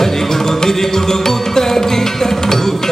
తిరుగుడు తిరుగుడు గుత్త గిట్ట గుత్త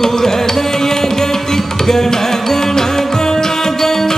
गति गण गण गण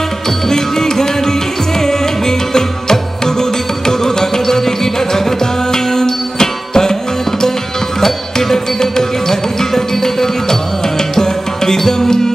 विधिम्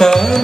잘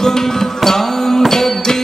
ं तां प्रदी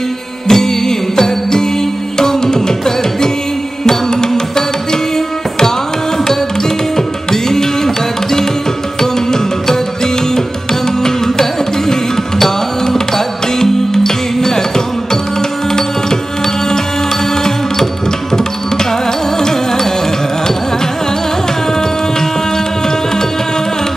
दीं प्रति पुं प्रदी नं प्रति सां दीमति पुं न